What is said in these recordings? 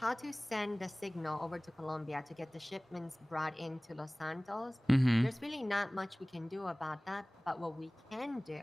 how to send the signal over to Colombia to get the shipments brought into Los Santos, Mm-hmm. there's really not much we can do about that. But what we can do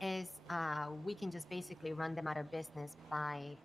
is uh, we can just basically run them out of business by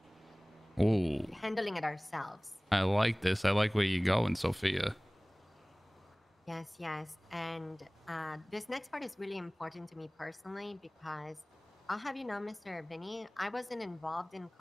Ooh. handling it ourselves. I like this. I like where you're going, Sophia. Yes, yes. And uh, this next part is really important to me personally because I'll have you know, Mr. Vinny, I wasn't involved in